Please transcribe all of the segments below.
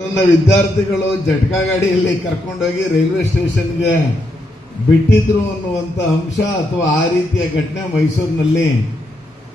ನನ್ನ ವಿದ್ಯಾರ್ಥಿಗಳು ಜಟ್ಕಾ ಗಾಡಿಯಲ್ಲಿ ಕರ್ಕೊಂಡೋಗಿ ರೈಲ್ವೆ ಸ್ಟೇಷನ್ಗೆ ಬಿಟ್ಟಿದ್ರು ಅನ್ನುವಂಥ ಅಂಶ ಅಥವಾ ಆ ರೀತಿಯ ಘಟನೆ ಮೈಸೂರಿನಲ್ಲಿ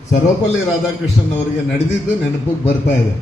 ಸರ್ವಪಲ್ಲಿ ರಾಧಾಕೃಷ್ಣನ್ ಅವರಿಗೆ ನಡೆದಿದ್ದು ನೆನಪಿಗೆ ಬರ್ತಾ ಇದೆ.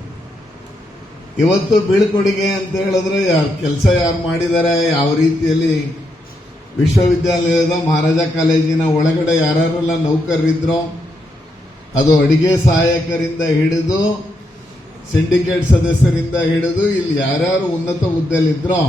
ಇವತ್ತು ಬೀಳ್ಕೊಡುಗೆ ಅಂತ ಹೇಳಿದ್ರೆ ಯಾರು ಕೆಲಸ ಯಾರು ಮಾಡಿದ್ದಾರೆ ಯಾವ ರೀತಿಯಲ್ಲಿ ವಿಶ್ವವಿದ್ಯಾಲಯದ ಮಹಾರಾಜ ಕಾಲೇಜಿನ ಒಳಗಡೆ ಯಾರ್ಯಾರೆಲ್ಲ ನೌಕರರಿದ್ರು, ಅದು ಅಡಿಗೆ ಸಹಾಯಕರಿಂದ ಹಿಡಿದು ಸಿಂಡಿಕೇಟ್ ಸದಸ್ಯರಿಂದ ಹಿಡಿದು ಇಲ್ಲಿ ಯಾರ್ಯಾರು ಉನ್ನತ ಹುದ್ದೆಯಲ್ಲಿದ್ದರೋ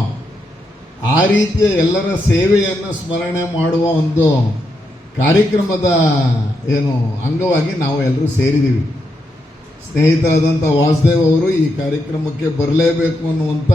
ಆ ರೀತಿಯ ಎಲ್ಲರ ಸೇವೆಯನ್ನು ಸ್ಮರಣೆ ಮಾಡುವ ಒಂದು ಕಾರ್ಯಕ್ರಮದ ಏನು ಅಂಗವಾಗಿ ನಾವು ಎಲ್ಲರೂ ಸೇರಿದ್ದೀವಿ ಸ್ನೇಹಿತರಾದಂಥ ವಾಸುದೇವ್ ಅವರು ಈ ಕಾರ್ಯಕ್ರಮಕ್ಕೆ ಬರಲೇಬೇಕು ಅನ್ನುವಂಥ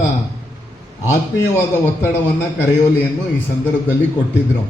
ಆತ್ಮೀಯವಾದ ಒತ್ತಡವನ್ನು ಕರೆಯೋಲಿಯನ್ನು ಈ ಸಂದರ್ಭದಲ್ಲಿ ಕೊಟ್ಟಿದ್ರು.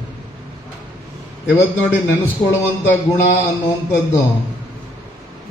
ಇವತ್ತು ನೋಡಿ ನೆನೆಸ್ಕೊಳ್ಳುವಂಥ ಗುಣ ಅನ್ನುವಂಥದ್ದು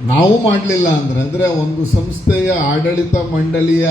ನಾವು ಮಾಡಲಿಲ್ಲ ಅಂದ್ರೆ, ಅಂದರೆ ಒಂದು ಸಂಸ್ಥೆಯ ಆಡಳಿತ ಮಂಡಳಿಯ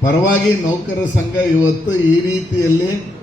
ಪರವಾಗಿ ನೌಕರ ಸಂಘ ಇವತ್ತು ಈ ರೀತಿಯಲ್ಲಿ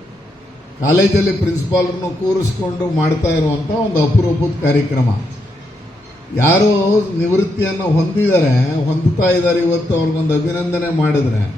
ಕಾಲೇಜಲ್ಲಿ ಪ್ರಿನ್ಸಿಪಾಲ್ರನ್ನು ಕೂರಿಸ್ಕೊಂಡು ಮಾಡ್ತಾ ಇರುವಂಥ ಒಂದು ಅಪರೂಪದ ಕಾರ್ಯಕ್ರಮ. ಯಾರು ನಿವೃತ್ತಿಯನ್ನು ಹೊಂದಿದ್ದಾರೆ ಹೊಂದುತ್ತಾ ಇದ್ದಾರೆ ಇವತ್ತು ಅವ್ರಿಗೊಂದು ಅಭಿನಂದನೆ ಮಾಡಿದ್ರೆ,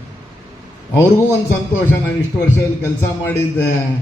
ಅವ್ರಿಗೂ ಒಂದು ಸಂತೋಷ. ನಾನು ಇಷ್ಟು ವರ್ಷ ಇಲ್ಲಿ ಕೆಲಸ ಮಾಡಿದ್ದೆ.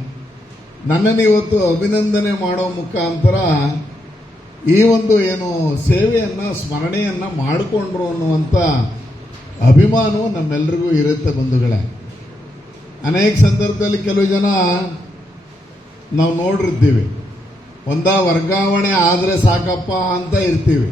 ನನ್ನನ್ನು ಇವತ್ತು ಅಭಿನಂದನೆ ಮಾಡೋ ಮುಖಾಂತರ ಈ ಒಂದು ಏನು ಸೇವೆಯನ್ನ, ಸ್ಮರಣೆಯನ್ನ ಮಾಡಿಕೊಂಡ್ರು ಅನ್ನುವಂಥ ಅಭಿಮಾನವು ನಮ್ಮೆಲ್ಲರಿಗೂ ಇರುತ್ತೆ ಬಂಧುಗಳೇ. ಅನೇಕ ಸಂದರ್ಭದಲ್ಲಿ ಕೆಲವು ಜನ ನಾವು ನೋಡಿರ್ತೀವಿ ಒಂದ ವರ್ಗಾವಣೆ ಆದರೆ ಸಾಕಪ್ಪ ಅಂತ ಇರ್ತೀವಿ.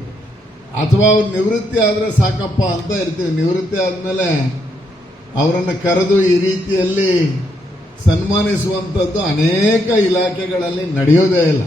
ಅಥವಾ ಅವ್ರು ನಿವೃತ್ತಿ ಆದರೆ ಸಾಕಪ್ಪ ಅಂತ ಇರ್ತೀವಿ. ನಿವೃತ್ತಿ ಆದಮೇಲೆ ಅವರನ್ನು ಕರೆದು ಈ ರೀತಿಯಲ್ಲಿ ಸನ್ಮಾನಿಸುವಂಥದ್ದು ಅನೇಕ ಇಲಾಖೆಗಳಲ್ಲಿ ನಡೆಯೋದೇ ಇಲ್ಲ.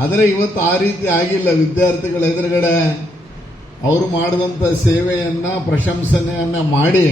ಆದರೆ ಇವತ್ತು ಆ ರೀತಿ ಆಗಿಲ್ಲ. ವಿದ್ಯಾರ್ಥಿಗಳ ಎದುರುಗಡೆ ಅವರು ಮಾಡಿದಂಥ ಸೇವೆಯನ್ನು ಪ್ರಶಂಸನೆಯನ್ನು ಮಾಡಿ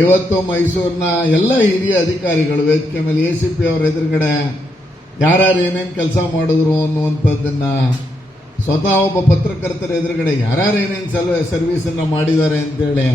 ಇವತ್ತು ಮೈಸೂರಿನ ಎಲ್ಲ ಹಿರಿಯ ಅಧಿಕಾರಿಗಳು, ವೇದಿಕೆ ಮೇಲೆ ಎ ಸಿ ಪಿ ಅವರ ಎದುರುಗಡೆ ಯಾರ್ಯಾರು ಏನೇನು ಕೆಲಸ ಮಾಡಿದ್ರು ಅನ್ನುವಂಥದ್ದನ್ನು ಸ್ವತಃ ಒಬ್ಬ ಪತ್ರಕರ್ತರ ಎದುರುಗಡೆ ಯಾರ್ಯಾರು ಏನೇನು ಸಲ ಸರ್ವೀಸನ್ನು ಮಾಡಿದ್ದಾರೆ ಅಂತೇಳಿ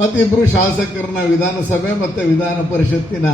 ಮತ್ತಿಬ್ಬರು ಶಾಸಕರನ್ನ ವಿಧಾನಸಭೆ ಮತ್ತು ವಿಧಾನ ಪರಿಷತ್ತಿನ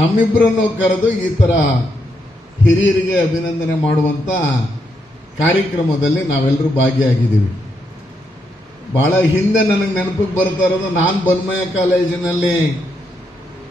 ನಮ್ಮಿಬ್ಬರನ್ನು ಕರೆದು ಈ ಥರ ಹಿರಿಯರಿಗೆ ಅಭಿನಂದನೆ ಮಾಡುವಂಥ ಕಾರ್ಯಕ್ರಮದಲ್ಲಿ ನಾವೆಲ್ಲರೂ ಭಾಗಿಯಾಗಿದ್ದೀವಿ. ಭಾಳ ಹಿಂದೆ ನನಗೆ ನೆನಪಿಗೆ ಬರ್ತಾ ಇರೋದು, ನಾನು ಬನ್ಮಯ ಕಾಲೇಜಿನಲ್ಲಿ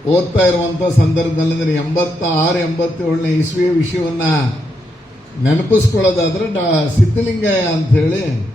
ಓದ್ತಾ ಇರುವಂಥ ಸಂದರ್ಭದಲ್ಲಿ ಅಂದರೆ ಎಂಬತ್ತ ಆರು ಎಂಬತ್ತೇಳನೇ ಇಸ್ವಿಯ ವಿಷಯವನ್ನು ನೆನಪಿಸ್ಕೊಳ್ಳೋದಾದ್ರೆ ಡಾ. ಸಿದ್ಧಲಿಂಗಯ್ಯ ಅಂಥೇಳಿ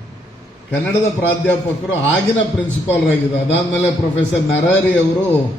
ಕನ್ನಡದ ಪ್ರಾಧ್ಯಾಪಕರು ಆಗಿನ ಪ್ರಿನ್ಸಿಪಾಲ್ರಾಗಿದ್ದರು. ಅದಾದಮೇಲೆ ಪ್ರೊಫೆಸರ್ ನರಹರಿ ಅವರು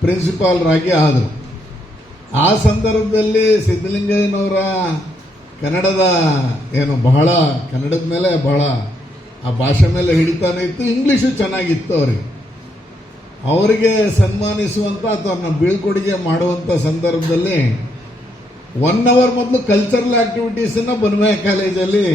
ಪ್ರಿನ್ಸಿಪಾಲ್ರಾಗಿ ಆದರು. ಆ ಸಂದರ್ಭದಲ್ಲಿ ಸಿದ್ದಲಿಂಗಯ್ಯನವರ ಕನ್ನಡದ ಏನು ಬಹಳ, ಕನ್ನಡದ ಮೇಲೆ ಬಹಳ, ಆ ಭಾಷೆ ಮೇಲೆ ಹಿಡಿತಾನೆ ಇತ್ತು ಇಂಗ್ಲೀಷು ಚೆನ್ನಾಗಿತ್ತು ಅವರಿಗೆ. ಅವರಿಗೆ ಸನ್ಮಾನಿಸುವಂಥ ಅಥವಾ ಬೀಳ್ಕೊಡುಗೆ ಮಾಡುವಂಥ ಸಂದರ್ಭದಲ್ಲಿ ಒನ್ ಅವರ್ ಮೊದಲು ಕಲ್ಚರಲ್ ಆಕ್ಟಿವಿಟೀಸನ್ನು ಬನ್ಮಯ ಕಾಲೇಜಲ್ಲಿ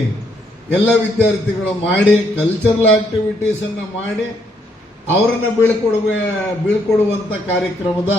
ಎಲ್ಲ ವಿದ್ಯಾರ್ಥಿಗಳು ಮಾಡಿ ಕಲ್ಚರಲ್ ಆಕ್ಟಿವಿಟೀಸನ್ನು ಮಾಡಿ, ಅವರನ್ನು ಬೀಳ್ಕೊಡುವ ಬೀಳ್ಕೊಡುವಂಥ ಕಾರ್ಯಕ್ರಮದ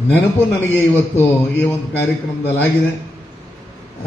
ನೆನಪು ನನಗೆ ಇವತ್ತು ಈ ಒಂದು ಕಾರ್ಯಕ್ರಮದಲ್ಲಿ ಆಗಿದೆ.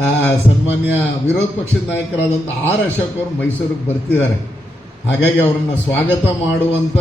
ಆ, ಸನ್ಮಾನ್ಯ ವಿರೋಧ ಪಕ್ಷದ ನಾಯಕರಾದಂಥ ಆರ್ ಅಶೋಕ್ ಅವರು ಮೈಸೂರಿಗೆ ಬರ್ತಿದ್ದಾರೆ. ಹಾಗಾಗಿ ಅವರನ್ನು ಸ್ವಾಗತ ಮಾಡುವಂಥ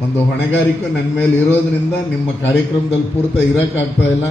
ಒಂದು ಹೊಣೆಗಾರಿಕೆ ನನ್ನ ಮೇಲೆ ಇರೋದ್ರಿಂದ ನಿಮ್ಮ ಕಾರ್ಯಕ್ರಮದಲ್ಲಿ ಪೂರ್ತ ಇರೋಕ್ಕಾಗ್ತಾ ಇಲ್ಲ.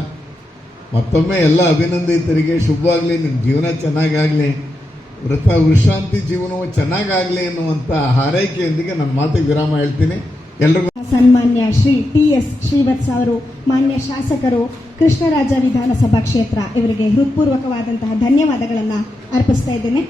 ಮತ್ತೊಮ್ಮೆ ಎಲ್ಲ ಅಭಿನಂದಿತರಿಗೆ ಶುಭವಾಗಲಿ ನಿಮ್ಮ ಜೀವನ ಚೆನ್ನಾಗಾಗಲಿ ವೃತ್ತ ವಿಶ್ರಾಂತಿ ಜೀವನವು ಚೆನ್ನಾಗಾಗಲಿ ಎನ್ನುವಂಥ ಹಾರೈಕೆಯೊಂದಿಗೆ ನನ್ನ ಮಾತಿಗೆ ವಿರಾಮ ಹೇಳ್ತೀನಿ. ಎಲ್ರಿಗೂ ಸನ್ಮಾನ್ಯ ಶ್ರೀ ಟಿ ಎಸ್ ಶ್ರೀವತ್ಸ ಅವರು ಮಾನ್ಯ ಶಾಸಕರು ಕೃಷ್ಣರಾಜ ವಿಧಾನಸಭಾ ಕ್ಷೇತ್ರ ಇವರಿಗೆ ಹೃತ್ಪೂರ್ವಕವಾದಂತಹ ಧನ್ಯವಾದಗಳನ್ನು ಅರ್ಪಿಸ್ತಾ ಇದ್ದೇನೆ.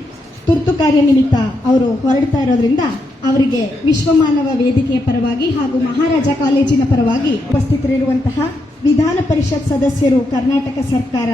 ತುರ್ತು ಕಾರ್ಯ ನಿಮಿತ್ತ ಅವರು ಹೊರಡ್ತಾ ಇರೋದ್ರಿಂದ ಅವರಿಗೆ ವಿಶ್ವಮಾನವ ವೇದಿಕೆಯ ಪರವಾಗಿ ಹಾಗೂ ಮಹಾರಾಜ ಕಾಲೇಜಿನ ಪರವಾಗಿ ಉಪಸ್ಥಿತರಿರುವಂತಹ ವಿಧಾನ ಪರಿಷತ್ ಸದಸ್ಯರು ಕರ್ನಾಟಕ ಸರ್ಕಾರ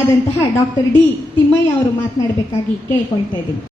ಆದಂತಹ ಡಾಕ್ಟರ್ ಡಿ ತಿಮ್ಮಯ್ಯ ಅವರು ಮಾತನಾಡಬೇಕಾಗಿ ಕೇಳ್ಕೊಳ್ತಾ ಇದ್ದೀನಿ.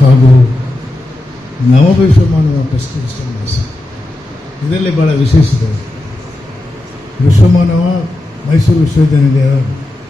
ಹಾಗೂ ನವವಿಶ್ವಮಾನವ ಇನ್ಸ್ಟಾಲ್ಮೆಂಟ್ಸ್ ಇದರಲ್ಲಿ ಭಾಳ ವಿಶೇಷತೆ. ವಿಶ್ವಮಾನವ ಮೈಸೂರು ವಿಶ್ವವಿದ್ಯಾನಿಲಯ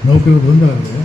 ನೌಕರರು ಬಂದಾದರೆ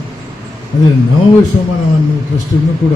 ಆದರೆ ನವವಿಶ್ವಮಾನವ ಅನ್ನೋ ಟ್ರಸ್ಟನ್ನು ಕೂಡ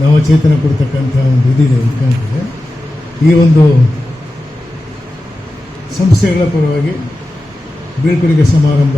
ನವಚೇತನ ಕೊಡ್ತಕ್ಕಂಥ ಒಂದು ಇದಿದೆ ಕಾಣ್ತದೆ ಈ ಒಂದು ಸಂಸ್ಥೆಗಳ ಪರವಾಗಿ ಬೀಳ್ಕೊಡುಗೆ ಸಮಾರಂಭ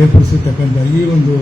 ಏರ್ಪಡಿಸಿರ್ತಕ್ಕಂಥ ಈ ಒಂದು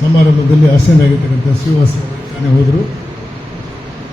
ಸಮಾರಂಭದಲ್ಲಿ ಆಸೀನರಾಗಿರ್ತಕ್ಕಂಥ ಶ್ರೀವಾಸ ತಾನೇ ಹೋದರು.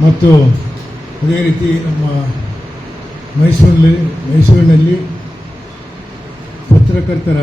ಮತ್ತು ಅದೇ ರೀತಿ ನಮ್ಮ ಮೈಸೂರಿನಲ್ಲಿ ಮೈಸೂರಿನಲ್ಲಿ ಪತ್ರಕರ್ತರ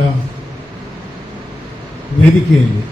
ವೇದಿಕೆಯಲ್ಲಿ,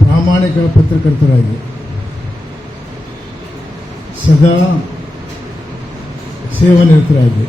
ಪ್ರಾಮಾಣಿಕ ಪತ್ರಕರ್ತರಾಗಿ ಸದಾ ಸೇವಾನಿರತರಾಗಿ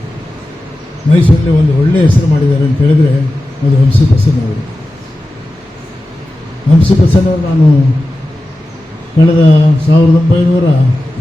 ಮೈಸೂರಿನಲ್ಲಿ ಒಂದು ಒಳ್ಳೆಯ ಹೆಸರು ಮಾಡಿದ್ದಾರೆ ಅಂತ ಹೇಳಿದ್ರೆ ಅದು ಹಂಸಿ ಪ್ರಸನ್ನ ಅವರು. ಹಂಸಿ ಪ್ರಸನ್ನ ನಾನು ಕಳೆದ ಸಾವಿರದ ಒಂಬೈನೂರ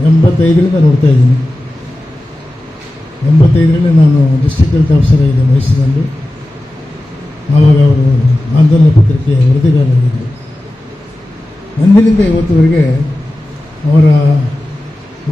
ಎಂಬತ್ತೈದರಿಂದ ನೋಡ್ತಾ ಇದ್ದೀನಿ. ಎಂಬತ್ತೈದರಲ್ಲಿ ನಾನು ಡಿಸ್ಟ್ರಿಕ್ಟ್ ಹೆಲ್ತ್ ಆಫೀಸರ್ ಆಗಿದೆ ಮೈಸೂರಿನಲ್ಲಿ. ಆವಾಗ ಅವರು ಆಂದೋಲನ ಪತ್ರಿಕೆ ವರದಿಗಾರರಾಗಿದ್ದರು. ಅಂದಿನಿಂದ ಇವತ್ತುವರೆಗೆ ಅವರ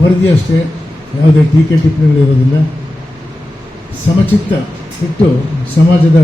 ವರದಿ ಅಷ್ಟೇ, ಯಾವುದೇ ಟೀಕೆ ಟಿಪ್ಪಣಿಗಳಿರೋದಿಲ್ಲ ಸಮಚಿತ್ತ ಇಟ್ಟು ಸಮಾಜದ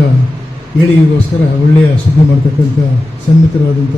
ಏಳಿಗೆಗೋಸ್ಕರ ಒಳ್ಳೆಯ ಸುದ್ದಿ ಮಾಡ್ತಕ್ಕಂಥ ಸನ್ಮಿತರಾದಂಥ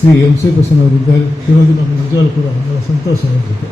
ಶ್ರೀ ಎಂ ಸಿ ಪ್ರಸನ್ನ ಅವರಿದ್ದಾರೆ ಇರೋದು ನಮಗೆ ನಿಜವಾಗ್ಲೂ ಕೂಡ ಬಹಳ ಸಂತೋಷವಾಗುತ್ತೆ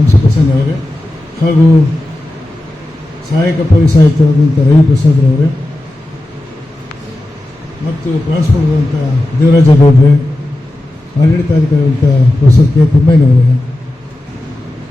ಎಂ ಸಿ ಪ್ರಸನ್ನ ಅವರೇ, ಹಾಗೂ ಸಹಾಯಕ ಪೊಲೀಸ್ ಆಯುಕ್ತರಾದಂಥ ರವಿ ಪ್ರಸಾದ್ ಅವರೇ ಮತ್ತು ಟ್ರಾನ್ಸ್ಪೋರ್ಟ್ ಆದಂಥ ದೇವರಾಜ ಗೌಡ್ರೆ ಆಡಳಿತಾಧಿಕಾರಿ ಅಂತ ಪ್ರೊಫೆಸರ್ ಕೆ ತಿಮ್ಮಯ್ಯನವರೇ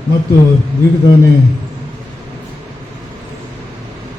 ಮತ್ತು ವಿವಿಧಾನೆ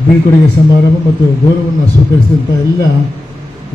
ಬೀಳ್ಕೊಡುಗೆ ಸಮಾರಂಭ ಮತ್ತು ಗೌರವವನ್ನು ಸ್ವೀಕರಿಸಿದಂಥ ಎಲ್ಲ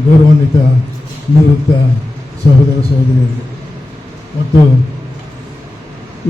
ಗೌರವಾನ್ವಿತ ನಿವೃತ್ತ ಸಹೋದರ ಸಹೋದರಿಯರು, ಮತ್ತು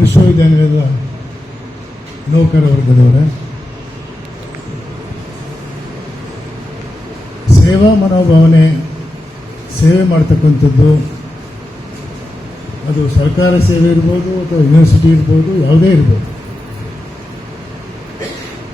ವಿಶ್ವವಿದ್ಯಾನಿಲಯದ ನೌಕರ ವರ್ಗದವರೇ, ಸೇವಾ ಮನೋಭಾವನೆ ಸೇವೆ ಮಾಡ್ತಕ್ಕಂಥದ್ದು, ಅದು ಸರ್ಕಾರ ಸೇವೆ ಇರ್ಬೋದು ಅಥವಾ ಯೂನಿವರ್ಸಿಟಿ ಇರ್ಬೋದು, ಯಾವುದೇ ಇರ್ಬೋದು.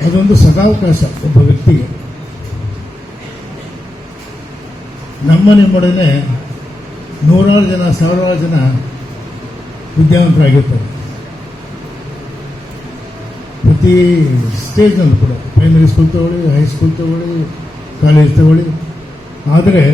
ಅದೊಂದು ಸದಾವಕಾಶ ಒಬ್ಬ ವ್ಯಕ್ತಿಗೆ. ನಮ್ಮ ನಿಮ್ಮೊಡನೆ ನೂರಾರು ಜನ, ಸಾವಿರಾರು ಜನ ವಿದ್ಯಾವಂತರಾಗಿರ್ತಾರೆ. ಪ್ರತಿ ಸ್ಟೇಜ್ನಲ್ಲೂ ಕೂಡ ಪ್ರೈಮರಿ ಸ್ಕೂಲ್ ತಗೊಳ್ಳಿ ಹೈಸ್ಕೂಲ್ ತಗೊಳ್ಳಿ ಕಾಲೇಜ್ ತಗೊಳ್ಳಿ. ಆದರೆ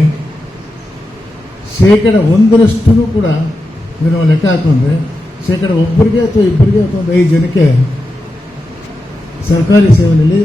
ಶೇಕಡ ಒಂದರಷ್ಟು ಕೂಡ ನಾವು ಲೆಕ್ಕ ಹಾಕೊಂಡ್ರೆ, ಶೇಕಡ ಒಬ್ಬರಿಗೆ ಅಥವಾ ಇಬ್ಬರಿಗೆ ಅಥವಾ ಒಂದು ಐದು ಜನಕ್ಕೆ ಸರ್ಕಾರಿ ಸೇವೆಯಲ್ಲಿ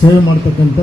ಸೇವೆ ಮಾಡ್ತಕ್ಕಂಥ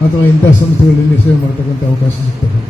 ಅಥವಾ ಇಂಥ ಸಂಸ್ಥೆಗಳಲ್ಲಿ ಸೇವೆ ಮಾಡ್ತಕ್ಕಂಥ ಅವಕಾಶ ಸಿಗ್ತದೆ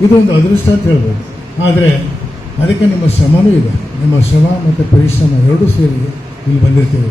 ಇದು ಒಂದು ಅದೃಷ್ಟ ಅಂತ ಹೇಳ್ಬೋದು ಆದರೆ ಅದಕ್ಕೆ ನಿಮ್ಮ ಶ್ರಮನೂ ಇದೆ ನಿಮ್ಮ ಶ್ರಮ ಮತ್ತು ಪರಿಶ್ರಮ ಎರಡೂ ಸೇರಿ ಇಲ್ಲಿ ಬಂದಿರ್ತೀವಿ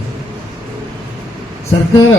ಸರ್ಕಾರ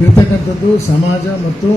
ಇರ್ತಕ್ಕಂಥದ್ದು ಸಮಾಜ ಮತ್ತು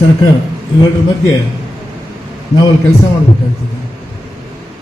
ಸರ್ಕಾರ ಇವೆರಡರ ಮಧ್ಯೆ ನಾವು ಕೆಲಸ ಮಾಡಬೇಕಾಗ್ತದೆ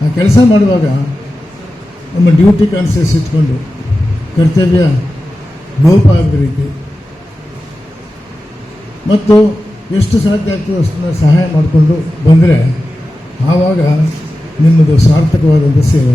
ಆ ಕೆಲಸ ಮಾಡುವಾಗ ನಮ್ಮ ಡ್ಯೂಟಿ ಕಾನ್ಸಿಯಸ್ ಇಟ್ಕೊಂಡು ಕರ್ತವ್ಯ ಲೋಪ ಆಗದ ರೀತಿ. ಮತ್ತು ಎಷ್ಟು ಸಾಧ್ಯ ಆಗ್ತದೆ ಅಷ್ಟನ್ನ ಸಹಾಯ ಮಾಡಿಕೊಂಡು ಬಂದರೆ ಆವಾಗ ನಿಮ್ಮದು ಸಾರ್ಥಕವಾದಂಥ ಸೇವೆ.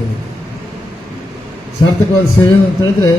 ಸಾರ್ಥಕವಾದ ಸೇವೆ ಅಂತ ಹೇಳಿದ್ರೆ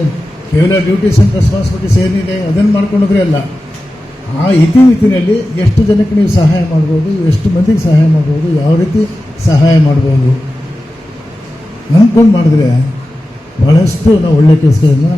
ಕೇವಲ ಡ್ಯೂಟೀಸ್ ಆ್ಯಂಡ್ ರೆಸ್ಪಾನ್ಸಿಬಿಲಿಟೀಸ್ ಏನಿದೆ ಅದನ್ನು ಮಾಡ್ಕೊಂಡೋದ್ರೆ ಅಲ್ಲ. ಆ ಇತಿಮಿತಿನಲ್ಲಿ ಎಷ್ಟು ಜನಕ್ಕೆ ನೀವು ಸಹಾಯ ಮಾಡ್ಬೋದು, ಎಷ್ಟು ಮಂದಿಗೆ ಸಹಾಯ ಮಾಡ್ಬೋದು, ಯಾವ ರೀತಿ ಸಹಾಯ ಮಾಡ್ಬೋದು ನಂಬ್ಕೊಂಡು ಮಾಡಿದ್ರೆ ಬಹಳಷ್ಟು ನಾವು ಒಳ್ಳೆಯ ಕೆಲಸಗಳನ್ನು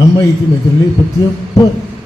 ನಮ್ಮ ಇತಿಮಿತಿಯಲ್ಲಿ ಪ್ರತಿಯೊಬ್ಬ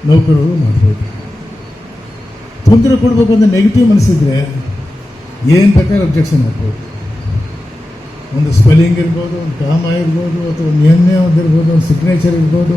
ನೌಕರರು ಮಾಡ್ಬೋದು. ತೊಂದರೆ ಕೊಡಬೇಕು ಅಂತ ನೆಗೆಟಿವ್ ಮನಸ್ಸಿದ್ರೆ ಏನು ಬೇಕಾದ್ರೆ ಅಬ್ಜೆಕ್ಷನ್ ಹಾಕ್ಬೋದು ಒಂದು ಸ್ಪೆಲ್ಲಿಂಗ್ ಇರ್ಬೋದು, ಒಂದು ಕಾಮ ಇರ್ಬೋದು, ಅಥವಾ ಒಂದು ಎಣ್ಣೆ ಒಂದಿರ್ಬೋದು ಒಂದು ಸಿಗ್ನೇಚರ್ ಇರ್ಬೋದು.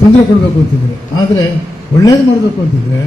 ತೊಂದರೆ ಕೊಡಬೇಕು ಅಂತಿದ್ರೆ. ಆದರೆ ಒಳ್ಳೇದು ಮಾಡಬೇಕು ಅಂತಿದ್ರೆ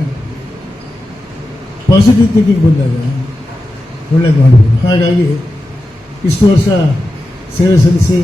ಪಾಸಿಟಿವ್ ಥಿಂಕಿಂಗ್ ಬಂದಾಗ ಒಳ್ಳೇದು ಮಾಡ್ಬೋದು. ಹಾಗಾಗಿ ಇಷ್ಟು ವರ್ಷ ಸೇವೆ ಸಲ್ಲಿಸಿ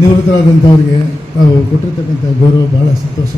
ನಿವೃತ್ತರಾದಂಥವ್ರಿಗೆ ನಾವು ಕೊಟ್ಟಿರ್ತಕ್ಕಂಥ ಗೌರವ ಬಹಳ ಸಂತೋಷ.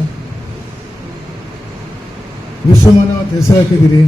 ವಿಶ್ವಮಾನವ ಅಂತ ಹೆಸರು ಹಾಕಿದ್ದೀರಿ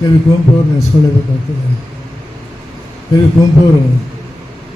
ಕವಿ ಕುವೆಂಪು ಅವ್ರು ನೆನೆಸ್ಕೊಳ್ಳೇಬೇಕಾಗ್ತದೆ. ಕವಿ ಕುವೆಂಪು ಅವರು,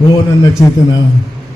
ಓ ನನ್ನ ಚೇತನ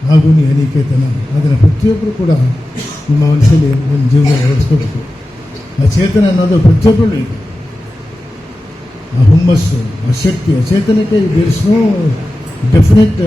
ಹಾಗೂ ನೀ ಅನಿಕೇತನ. ಅದನ್ನು ಪ್ರತಿಯೊಬ್ಬರು ಕೂಡ ನಿಮ್ಮ ಮನಸ್ಸಲ್ಲಿ ನಿಮ್ಮ ಜೀವನ ಅಳವಡಿಸ್ಕೋಬೇಕು ಆ ಚೇತನ ಅನ್ನೋದು ಪ್ರತಿಯೊಬ್ಬರು ಇದೆ. ಆ ಹುಮ್ಮಸ್ಸು, ಆ ಶಕ್ತಿ, ಆ ಚೇತನಕ್ಕೆ there is definite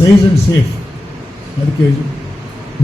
size and shape ಅದಕ್ಕೆ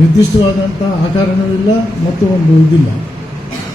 ನಿರ್ದಿಷ್ಟವಾದಂಥ ಆಕಾರನೂ ಇಲ್ಲ ಮತ್ತು ಒಂದು ಇದಿಲ್ಲ.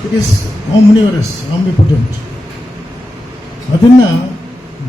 ಇಟ್ ಇಸ್ ಆಮ್ನಿವರಸ್ ಆಮ್ನಿಪೊಟೆಂಟ್ ಅದನ್ನು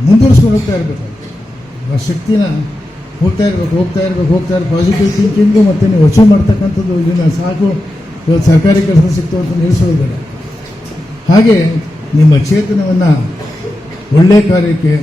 ಮುಂದುವರಿಸ್ಕೊಂಡು ಹೋಗ್ತಾ ಇರಬೇಕು ಆ ಶಕ್ತಿನ ಹೋಗ್ತಾ ಇರ್ಬೇಕು, ಹೋಗ್ತಾ ಇರಬೇಕು, ಹೋಗ್ತಾ ಇರ್ಬೇಕು. ಪಾಸಿಟಿವ್ ಥಿಂಕಿಂಗ್ ಮತ್ತು ನೀವು ಅಚೀವ್ ಮಾಡ್ತಕ್ಕಂಥದ್ದು ಇದನ್ನು ಸಾಕು. ಇವತ್ತು ಸರ್ಕಾರಿ ಕೆಲಸ ಸಿಕ್ತು ಅಂತ ನಿಲ್ಲಿಸೋದಿಲ್ಲ. ಹಾಗೆ ನಿಮ್ಮ ಚೇತನವನ್ನು ಒಳ್ಳೆಯ ಕಾರ್ಯಕ್ಕೆ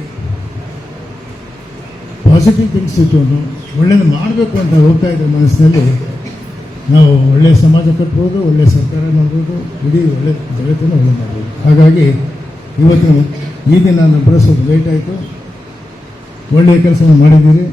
ಪಾಸಿಟಿವ್ ಥಿಂಗ್ಸ್ ಇಟ್ಟುಕೊಂಡು ಒಳ್ಳೇದು ಮಾಡಬೇಕು ಅಂತ ಹೋಗ್ತಾ ಇದ್ದ ಮನಸ್ಸಿನಲ್ಲಿ ನಾವು ಒಳ್ಳೆಯ ಸಮಾಜ ಕಟ್ಬೋದು ಒಳ್ಳೆಯ ಸರ್ಕಾರ ಮಾಡ್ಬೋದು, ಇಡೀ ಒಳ್ಳೆ ಜಗತ್ತನ್ನು ಒಳ್ಳೆ ಮಾಡ್ಬೋದು. ಹಾಗಾಗಿ ಇವತ್ತು ಈ ದಿನ ನಾನು ಬಳಸೋದು ಲೇಟ್ ಆಯಿತು. ಒಳ್ಳೆಯ ಕೆಲಸ ಮಾಡಿದ್ದೀರಿ.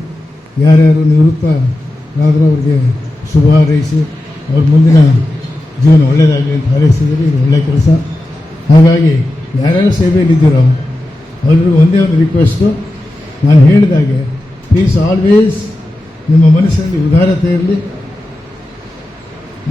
ಯಾರ್ಯಾರು ನಿವೃತ್ತರಾದರೂ ಅವ್ರಿಗೆ ಶುಭ ಹಾರೈಸಿ, ಅವ್ರ ಮುಂದಿನ ಜೀವನ ಒಳ್ಳೆಯದಾಗಲಿ ಅಂತ ಹಾರೈಸಿದ್ದೀರಿ. ಇದು ಒಳ್ಳೆಯ ಕೆಲಸ. ಹಾಗಾಗಿ ಯಾರ್ಯಾರು ಸೇವೆಯಲ್ಲಿದ್ದೀರೋ ಅವ್ರಿಗೂ ಒಂದೇ ಒಂದು ರಿಕ್ವೆಸ್ಟು ನಾನು ಹೇಳಿದಾಗೆ ಪ್ಲೀಸ್ ಆಲ್ವೇಸ್ ನಿಮ್ಮ ಮನಸ್ಸಿನಲ್ಲಿ ಉದಾರತೆ ಇರಲಿ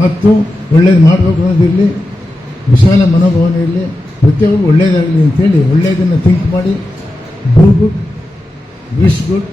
ಮತ್ತು ಒಳ್ಳೇದು ಮಾಡಬೇಕು ಅನ್ನೋದಿರಲಿ, ವಿಶಾಲ ಮನೋಭಾವನೆ ಇರಲಿ ಪ್ರತಿಯೊಬ್ಬರು ಒಳ್ಳೆಯದಾಗಲಿ ಅಂತೇಳಿ ಒಳ್ಳೆಯದನ್ನು ಥಿಂಕ್ ಮಾಡಿ do good wish good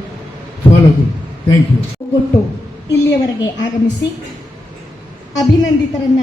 follow good thank you ಒಟ್ಟು ಇಲ್ಲಿಯವರೆಗೆ ಆಗಮಿಸಿ, ಅಭಿನಂದಿತರನ್ನ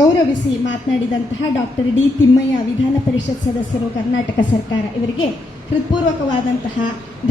ಗೌರವಿಸಿ ಮಾತನಾಡಿದಂತಹ ಡಾಕ್ಟರ್ ಡಿ ತಿಮ್ಮಯ್ಯ, ವಿಧಾನ ಪರಿಷತ್ ಸದಸ್ಯರು, ಕರ್ನಾಟಕ ಸರ್ಕಾರ ಇವರಿಗೆ ಹೃತ್ಪೂರ್ವಕವಾದಂತಹ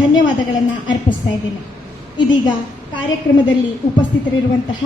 ಧನ್ಯವಾದಗಳನ್ನು ಅರ್ಪಿಸ್ತಾ ಇದ್ದೇನೆ. ಇದೀಗ ಕಾರ್ಯಕ್ರಮದಲ್ಲಿ ಉಪಸ್ಥಿತರಿರುವಂತಹ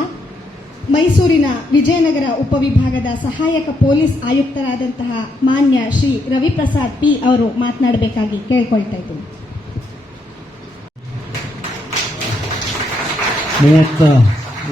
ಮೈಸೂರಿನ ವಿಜಯನಗರ ಉಪವಿಭಾಗದ ಸಹಾಯಕ ಪೊಲೀಸ್ ಆಯುಕ್ತರಾದಂತಹ ಮಾನ್ಯ ಶ್ರೀ ರವಿಪ್ರಸಾದ್ ಪಿ ಅವರು ಮಾತನಾಡಬೇಕಾಗಿ ಕೇಳ್ಕೊಳ್ತಾ ಇದ್ದೀನಿ.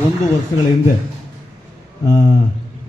ಒಂದು ವರ್ಷಗಳ ಹಿಂದೆ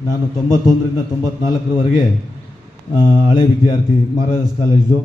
ನಾನು ತೊಂಬತ್ತೊಂದರಿಂದ ತೊಂಬತ್ನಾಲ್ಕರವರೆಗೆ ಹಳೆ ವಿದ್ಯಾರ್ಥಿ ಮಹಾರಾಜಸ್ ಕಾಲೇಜು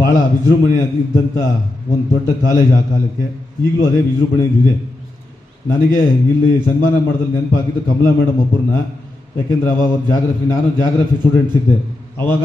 ಭಾಳ ವಿಜೃಂಭಣೆ ಇದ್ದಂಥ ಒಂದು ದೊಡ್ಡ ಕಾಲೇಜ್ ಆ ಕಾಲಕ್ಕೆ. ಈಗಲೂ ಅದೇ ವಿಜೃಂಭಣೆಯಲ್ಲಿದೆ ನನಗೆ ಇಲ್ಲಿ ಸನ್ಮಾನ ಮಾಡೋದ್ರಲ್ಲಿ ನೆನಪಾಗಿದ್ದು ಕಮಲಾ ಮೇಡಮ್ ಒಬ್ಬರನ್ನ ಯಾಕೆಂದರೆ ಅವಾಗ ಅವ್ರು ಜಾಗ್ರಫಿ ನಾನು ಜಾಗ್ರಫಿ ಸ್ಟೂಡೆಂಟ್ಸ್ ಇದ್ದೆ. ಅವಾಗ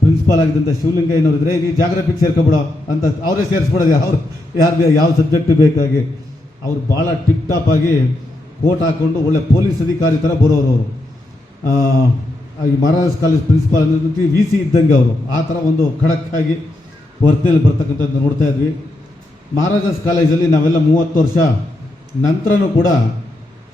ಪ್ರಿನ್ಸಿಪಾಲ್ ಆಗಿದ್ದಂಥ ಶಿವಲಿಂಗಯ್ಯನವ್ರು ಇದ್ರೆ ನೀವು ಜಾಗ್ರಫಿಗೆ ಸೇರ್ಕೊಬಿಡೋ ಅಂತ ಅವರೇ ಸೇರಿಸ್ಬಿಡೋದು ಅವ್ರು ಯಾರು ಯಾವ ಸಬ್ಜೆಕ್ಟ್ ಬೇಕಾಗಿ. ಅವ್ರು ಭಾಳ ಟಿಪ್ ಟಾಪ್ ಆಗಿ ಕೋಟ್ ಹಾಕ್ಕೊಂಡು ಒಳ್ಳೆ ಪೊಲೀಸ್ ಅಧಿಕಾರಿ ಥರ ಬರೋರು ಅವರು. ಈ ಮಹಾರಾಜ್ ಕಾಲೇಜ್ ಪ್ರಿನ್ಸಿಪಾಲ್ ಅಂದ್ರೆ ವಿ ಸಿ ಇದ್ದಂಗೆ ಅವರು. ಆ ಥರ ಒಂದು ಖಡಕ್ಕಾಗಿ ವರ್ತನೆಯಲ್ಲಿ ಬರ್ತಕ್ಕಂಥದ್ದು ನೋಡ್ತಾ ಇದ್ವಿ. ಮಹಾರಾಜಾಸ್ ಕಾಲೇಜಲ್ಲಿ ನಾವೆಲ್ಲ ಮೂವತ್ತು ವರ್ಷ ನಂತರನೂ ಕೂಡ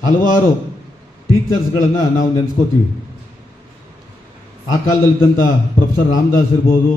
ಹಲವಾರು ಟೀಚರ್ಸ್ಗಳನ್ನು ನಾವು ನೆನೆಸ್ಕೋತೀವಿ. ಆ ಕಾಲದಲ್ಲಿದ್ದಂಥ ಪ್ರೊಫೆಸರ್ ರಾಮದಾಸ್ ಇರ್ಬೋದು,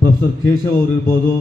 ಪ್ರೊಫೆಸರ್ ಕೇಶವ್ ಅವರು ಇರ್ಬೋದು,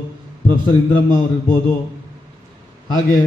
ಪ್ರೊಫೆಸರ್ ಇಂದ್ರಮ್ಮ ಅವರು ಇರ್ಬೋದು. ಹಾಗೆ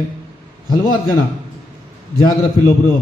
ಹಲವಾರು ಜನ ಜಾಗ್ರಫಿಲಿ ಒಬ್ಬರು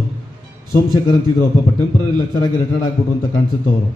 ಸೋಮಶೇಖರ್ ಅಂತಿದ್ರು ಪಾಪ ಟೆಂಪ್ರರಿ ಲೆಕ್ಚರ್ ಆಗಿ ರಿಟೈರ್ಡ್ ಆಗಿಬಿಟ್ರು ಅಂತ ಕಾಣಿಸುತ್ತೆ ಅವರು.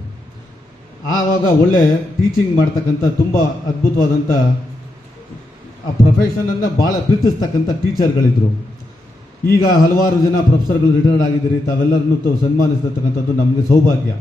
ಆವಾಗ ಒಳ್ಳೆ ಟೀಚಿಂಗ್ ಮಾಡ್ತಕ್ಕಂಥ ತುಂಬ ಅದ್ಭುತವಾದಂಥ ಆ ಪ್ರೊಫೆಷನನ್ನು ಭಾಳ ಪ್ರೀತಿಸ್ತಕ್ಕಂಥ ಟೀಚರ್ಗಳಿದ್ರು ಈಗ ಹಲವಾರು ಜನ ಪ್ರೊಫೆಸರ್ಗಳು ರಿಟೈರ್ಡ್ ಆಗಿದ್ದೀರಿ, ತಾವೆಲ್ಲರನ್ನು ತಾವು ಸನ್ಮಾನಿಸ್ತಕ್ಕಂಥದ್ದು ನಮಗೆ ಸೌಭಾಗ್ಯ.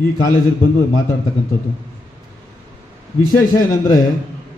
ಈ ಕಾಲೇಜಿಗೆ ಬಂದು ಮಾತಾಡ್ತಕ್ಕಂಥದ್ದು. ವಿಶೇಷ ಏನಂದರೆ,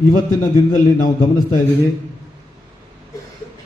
ಇವತ್ತಿನ ದಿನದಲ್ಲಿ ನಾವು ಗಮನಿಸ್ತಾ ಇದ್ದೀವಿ,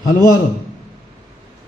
ಹಲವಾರು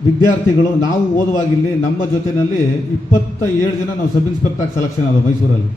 ವಿದ್ಯಾರ್ಥಿಗಳು, ನಾವು ಓದುವಾಗಿಲ್ಲಿ ನಮ್ಮ ಜೊತೆಯಲ್ಲಿ ಇಪ್ಪತ್ತ ಏಳು ಜನ ನಾವು ಸಬ್ ಇನ್ಸ್ಪೆಕ್ಟರ್ ಸೆಲೆಕ್ಷನ್ ಆದ ಮೈಸೂರಲ್ಲಿ.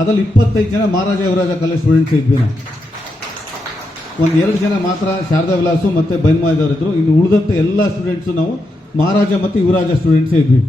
ಅದರಲ್ಲಿ ಇಪ್ಪತ್ತೈದು ಜನ ಮಹಾರಾಜ ಯುವರಾಜ ಕಾಲೇಜ್ ಸ್ಟೂಡೆಂಟ್ಸ್ ಇದ್ವಿ ನಾವು. ಒಂದು ಎರಡು ಜನ ಮಾತ್ರ ಶಾರದಾ ವಿಲಾಸು ಮತ್ತು ಬೈನ್ಮಾಯದವರಿದ್ದರು ಇನ್ನು ಉಳಿದಂಥ ಎಲ್ಲ ಸ್ಟೂಡೆಂಟ್ಸು ನಾವು ಮಹಾರಾಜ ಮತ್ತು ಯುವರಾಜ ಸ್ಟೂಡೆಂಟ್ಸೇ ಇದ್ವಿ.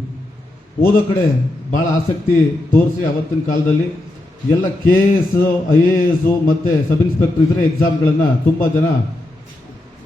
ಓದೋ ಕಡೆ ಭಾಳ ಆಸಕ್ತಿ ತೋರಿಸಿ ಅವತ್ತಿನ ಕಾಲದಲ್ಲಿ ಎಲ್ಲ K S I A S ಮತ್ತು ಸಬ್ ಇನ್ಸ್ಪೆಕ್ಟರ್ ಇದ್ದರೆ ಎಕ್ಸಾಮ್ಗಳನ್ನು ತುಂಬ ಜನ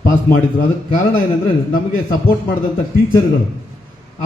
ಪಾಸ್ ಮಾಡಿದ್ರು. ಅದಕ್ಕೆ ಕಾರಣ ಏನಂದರೆ ನಮಗೆ ಸಪೋರ್ಟ್ ಮಾಡಿದಂಥ ಟೀಚರ್ಗಳು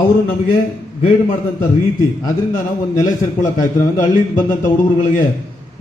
ಅವರು ನಮಗೆ ಗೈಡ್ ಮಾಡಿದಂಥ ರೀತಿ, ಅದರಿಂದ ನಾವು ಒಂದು ನೆಲೆ ಸೇರ್ಕೊಳ್ಳೋಕ್ಕಾಯ್ತು. ನಾವೆಂದ್ರೆ ಹಳ್ಳಿಯಿಂದ ಬಂದಂಥ ಹುಡುಗರುಗಳಿಗೆ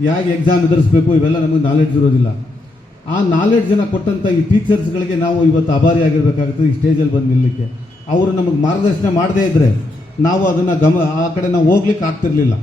ಹೇಗೆ ಎಕ್ಸಾಮ್ ಎದುರಿಸ್ಬೇಕು, ಇವೆಲ್ಲ ನಮಗೆ ನಾಲೆಡ್ಜ್ ಇರೋದಿಲ್ಲ. ಆ ನಾಲೆಡ್ಜನ್ನು ಕೊಟ್ಟಂಥ ಈ ಟೀಚರ್ಸ್ಗಳಿಗೆ ನಾವು ಇವತ್ತು ಆಭಾರಿಯಾಗಿರ್ಬೇಕಾಗುತ್ತೆ ಈ ಸ್ಟೇಜಲ್ಲಿ ಬಂದು ನಿಲ್ಲಕ್ಕೆ. ಅವರು ನಮಗೆ ಮಾರ್ಗದರ್ಶನ ಮಾಡದೇ ಇದ್ದರೆ ನಾವು ಅದನ್ನು ಗಮ, ಆ ಕಡೆ ನಾವು ಹೋಗ್ಲಿಕ್ಕೆ ಆಗ್ತಿರ್ಲಿಲ್ಲ.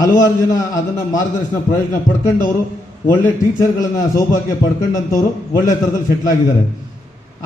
ಹಲವಾರು ಜನ ಅದನ್ನು ಮಾರ್ಗದರ್ಶನ ಪ್ರಯೋಜನ ಪಡ್ಕೊಂಡವರು ಒಳ್ಳೆ ಟೀಚರ್ಗಳನ್ನು ಸೌಭಾಗ್ಯ ಪಡ್ಕೊಂಡಂಥವ್ರು ಒಳ್ಳೆ ಥರದಲ್ಲಿ ಸೆಟ್ಲ್ ಆಗಿದ್ದಾರೆ.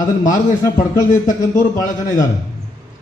ಅದನ್ನು ಮಾರ್ಗದರ್ಶನ ಪಡ್ಕೊಳ್ದೇ ಇರ್ತಕ್ಕಂಥವ್ರು ಭಾಳ ಜನ ಇದ್ದಾರೆ.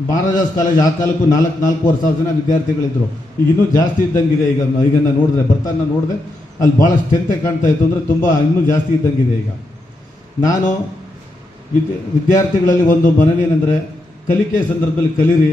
ಮಹಾರಾಜಾಸ್ ಕಾಲೇಜ್ ಆ ಕಾಲಕ್ಕೂ ನಾಲ್ಕು, ನಾಲ್ಕೂವರೆ ಸಾವಿರ ಜನ ವಿದ್ಯಾರ್ಥಿಗಳಿದ್ದರು ಈಗ ಇನ್ನೂ ಜಾಸ್ತಿ ಇದ್ದಂಗಿದೆ ಈಗ ಈಗ ನಾನು ನೋಡಿದ್ರೆ, ಬರ್ತಾನ ನೋಡಿದೆ, ಅಲ್ಲಿ ಭಾಳ ಸ್ಟ್ರೆಂತೆ ಕಾಣ್ತಾ ಇತ್ತು ಅಂದರೆ ತುಂಬ ಇನ್ನೂ ಜಾಸ್ತಿ ಇದ್ದಂಗಿದೆ ಈಗ. ನಾನು ವಿದ್ಯೆ, ವಿದ್ಯಾರ್ಥಿಗಳಲ್ಲಿ ಒಂದು ಮನವಿ ಏನಂದರೆ, ಕಲಿಕೆ ಸಂದರ್ಭದಲ್ಲಿ ಕಲೀರಿ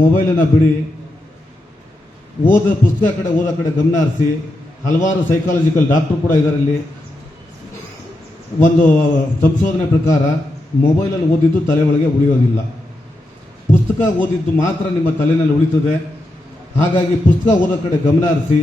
ಮೊಬೈಲನ್ನು ಬಿಡಿ, ಓದೋ, ಪುಸ್ತಕ ಕಡೆ, ಓದೋ ಕಡೆ ಗಮನ ಹರಿಸಿ ಹಲವಾರು ಸೈಕಾಲಜಿಕಲ್ ಡಾಕ್ಟ್ರು ಕೂಡ ಇದರಲ್ಲಿ. ಒಂದು ಸಂಶೋಧನೆ ಪ್ರಕಾರ ಮೊಬೈಲಲ್ಲಿ ಓದಿದ್ದು ತಲೆ ಒಳಗೆ ಉಳಿಯೋದಿಲ್ಲ. ಪುಸ್ತಕ ಓದಿದ್ದು ಮಾತ್ರ ನಿಮ್ಮ ತಲೆಯಲ್ಲಿ ಉಳಿತದೆ. ಹಾಗಾಗಿ ಪುಸ್ತಕ ಓದೋ ಕಡೆ ಗಮನ ಹರಿಸಿ,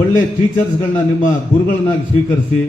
ಒಳ್ಳೆ ಟೀಚರ್ಸ್ಗಳನ್ನ ನಿಮ್ಮ ಗುರುಗಳನ್ನಾಗಿ ಸ್ವೀಕರಿಸಿ,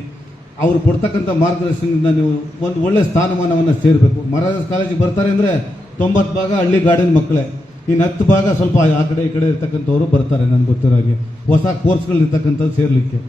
ಅವರು ಕೊಡ್ತಕ್ಕಂಥ ಮಾರ್ಗದರ್ಶನದಿಂದ ನೀವು ಒಂದು ಒಳ್ಳೆ ಸ್ಥಾನಮಾನವನ್ನು ಸೇರಬೇಕು. ಮಹಾರಾಜ ಕಾಲೇಜಿಗೆ ಬರ್ತಾರೆ ಅಂದರೆ ತೊಂಬತ್ತು ಭಾಗ ಹಳ್ಳಿ ಗಾರ್ಡನ್ ಮಕ್ಕಳೇ. ಇನ್ನು ಹತ್ತು ಭಾಗ ಸ್ವಲ್ಪ ಆ ಕಡೆ ಈ ಕಡೆ ಇರ್ತಕ್ಕಂಥವ್ರು ಬರ್ತಾರೆ ನನಗೆ ಗೊತ್ತಿರೋ ಹಾಗೆ. ಹೊಸ ಕೋರ್ಸ್ಗಳಿರ್ತಕ್ಕಂಥದ್ದು ಸೇರಲಿಕ್ಕೆ.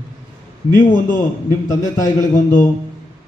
ನೀವು ಒಂದು ನಿಮ್ಮ ತಂದೆ ತಾಯಿಗಳಿಗೊಂದು,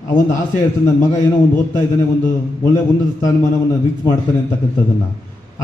ಆ ಒಂದು ಆಸೆ ಇರ್ತದೆ ನನ್ನ ಮಗ ಏನೋ ಒಂದು ಓದ್ತಾ ಇದ್ದಾನೆ, ಒಂದು ಒಳ್ಳೆ ಉನ್ನತ ಸ್ಥಾನಮಾನವನ್ನು ರೀಚ್ ಮಾಡ್ತಾನೆ ಅಂತಕ್ಕಂಥದ್ದನ್ನು.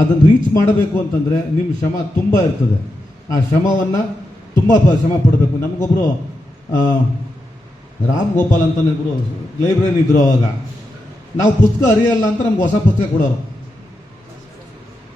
ಅದನ್ನು ರೀಚ್ ಮಾಡಬೇಕು ಅಂತಂದರೆ ನಿಮ್ಮ ಶ್ರಮ ತುಂಬ ಇರ್ತದೆ. ಆ ಶ್ರಮವನ್ನು ತುಂಬ ಶ್ರಮ ಪಡಬೇಕು. ನಮಗೊಬ್ಬರು ರಾಮ್ ಗೋಪಾಲ್ ಅಂತ ಇಬ್ಬರು ಲೈಬ್ರರಿ ಇದ್ದರು ಅವಾಗ. ನಾವು ಪುಸ್ತಕ ಅರಿಯಲ್ಲ ಅಂತ ನಮ್ಗೆ ಹೊಸ ಪುಸ್ತಕ ಕೊಡೋರು.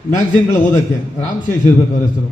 ಮ್ಯಾಗ್ಝಿನ್ಗಳು ಓದೋಕ್ಕೆ. ರಾಮಶೇಷ್ ಇರಬೇಕು ಅವ್ರ ಹೆಸರು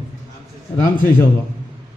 ರಾಮಶೇಷ್ ಅವರು.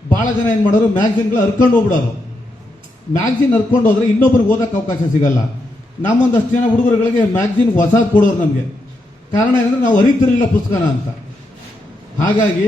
ಭಾಳ ಜನ ಏನು ಮಾಡೋರು ಮ್ಯಾಗ್ಝಿನ್ಗಳು ಹರ್ಕೊಂಡು ಹೋಗ್ಬಿಡೋರು. ಮ್ಯಾಗ್ಝಿನ್ ಹರ್ಕೊಂಡು ಹೋದ್ರೆ ಇನ್ನೊಬ್ರಿಗೆ ಓದೋಕ್ಕೆ ಅವಕಾಶ ಸಿಗಲ್ಲ. ನಮ್ಮೊಂದಷ್ಟು ಜನ ಹುಡುಗರುಗಳಿಗೆ ಮ್ಯಾಗ್ಝಿನ್ ಹೊಸ ಕೊಡೋರು ನಮಗೆ. ಕಾರಣ ಏನಂದರೆ ನಾವು ಅರಿತಿರಲಿಲ್ಲ ಪುಸ್ತಕನ ಅಂತ. ಹಾಗಾಗಿ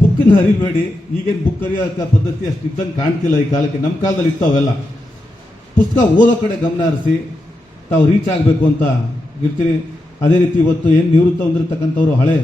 ಬುಕ್ಕಿನ ಹರಿಬೇಡಿ ಈಗೇನು ಬುಕ್ ಅರಿಯೋಕೆ ಪದ್ಧತಿ ಅಷ್ಟು ಇದ್ದಂಗೆ ಕಾಣ್ತಿಲ್ಲ ಈ ಕಾಲಕ್ಕೆ. ನಮ್ಮ ಕಾಲದಲ್ಲಿ ಇತ್ತವೆಲ್ಲ ಪುಸ್ತಕ ಓದೋ ಕಡೆ ಗಮನ ಹರಿಸಿ, ತಾವು ರೀಚ್ ಆಗಬೇಕು ಅಂತ ಇರ್ತೀನಿ. ಅದೇ ರೀತಿ ಇವತ್ತು ಏನು ನಿವೃತ್ತ ಹೊಂದಿರತಕ್ಕಂಥವ್ರು ಹಳೆ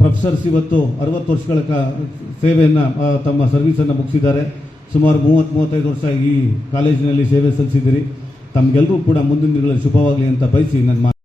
ಪ್ರೊಫೆಸರ್ಸ್ ಇವತ್ತು ಅರವತ್ತು ವರ್ಷಗಳ ಕ ಸೇವೆಯನ್ನು ತಮ್ಮ ಸರ್ವಿಸನ್ನು ಮುಗಿಸಿದ್ದಾರೆ. ಸುಮಾರು ಮೂವತ್ತು, ಮೂವತ್ತೈದು ವರ್ಷ ಈ ಕಾಲೇಜಿನಲ್ಲಿ ಸೇವೆ ಸಲ್ಲಿಸಿದ್ದೀರಿ. ತಮಗೆಲ್ಲರೂ ಕೂಡ ಮುಂದಿನ ದಿನಗಳಲ್ಲಿ ಶುಭವಾಗಲಿ ಅಂತ ಬಯಸಿ ನನ್ನ